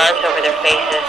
carved over their faces.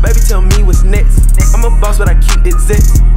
Baby, tell me what's next. I'm a boss, but I keep it zest.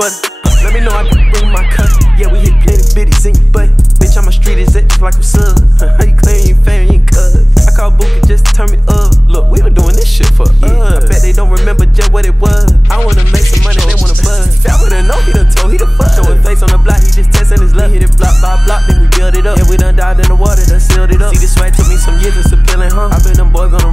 Butter. Let me know I can bring my cut. Yeah, we hit plenty bitties in your butt. Bitch, I'm a street exec just like I'm sub. How you claim you fame, you ain't cuz. I call Bookie just to turn me up. Look, we been doing this shit for us. I bet they don't remember just what it was. I wanna make some money, they wanna buzz. With a know he done told, he the fuck. Showing face on the block, he just testing his luck. Hit it block by block, then we build it up. Yeah, we done dived in the water, done sealed it up. See, this swag took me some years, it's appealing, huh? I bet them boys gonna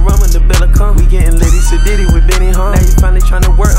run when the bill come. We getting litty, sedity with Benny, huh? Now you finally tryna work,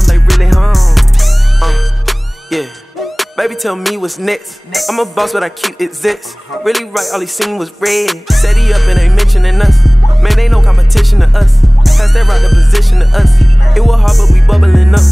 tell me what's next. I'm a boss, but I keep it zest. Really right, all he seen was red. Set he up and ain't mentioning us. Man, ain't no competition to us. Pass that right the position to us. It was hard, but we bubbling up.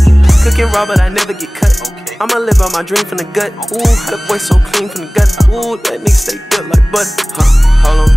Cooking raw, but I never get cut. I'ma live out my dream from the gut. Ooh, the boy so clean from the gut. Ooh, that nigga stay built like butter. Huh, hold on,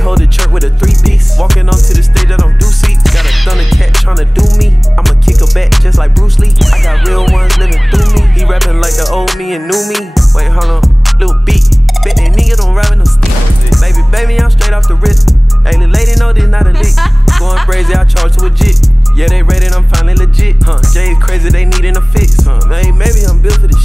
Take these church with a three piece. Walking onto the stage, I don't do seats. Got a thundercat tryna do me. I'ma kick her back just like Bruce Lee. I got real ones living through me. He rapping like the old me and new me. Wait, hold on, little beat. Bet that nigga don't rap no steep. Baby, baby, I'm straight off the wrist. Hey, little lady, know this not a lick. Going crazy, I charge to a jit. Yeah, they rated, I'm finally legit. Huh, Jay's crazy, they needin' a fix. Huh, hey, maybe I'm built for this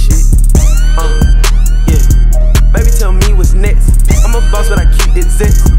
shit. Uh, yeah. Baby, tell me what's next. I'm a boss, but I keep it zest.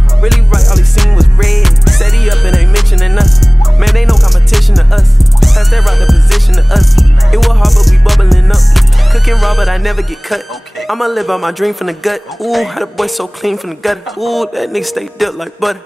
That right the position to us. It was hard, but we bubbling up. Cooking raw, but I never get cut. I'ma live out my dream from the gut. Ooh, how the boy so clean from the gut. Ooh, that nigga stay built like butter.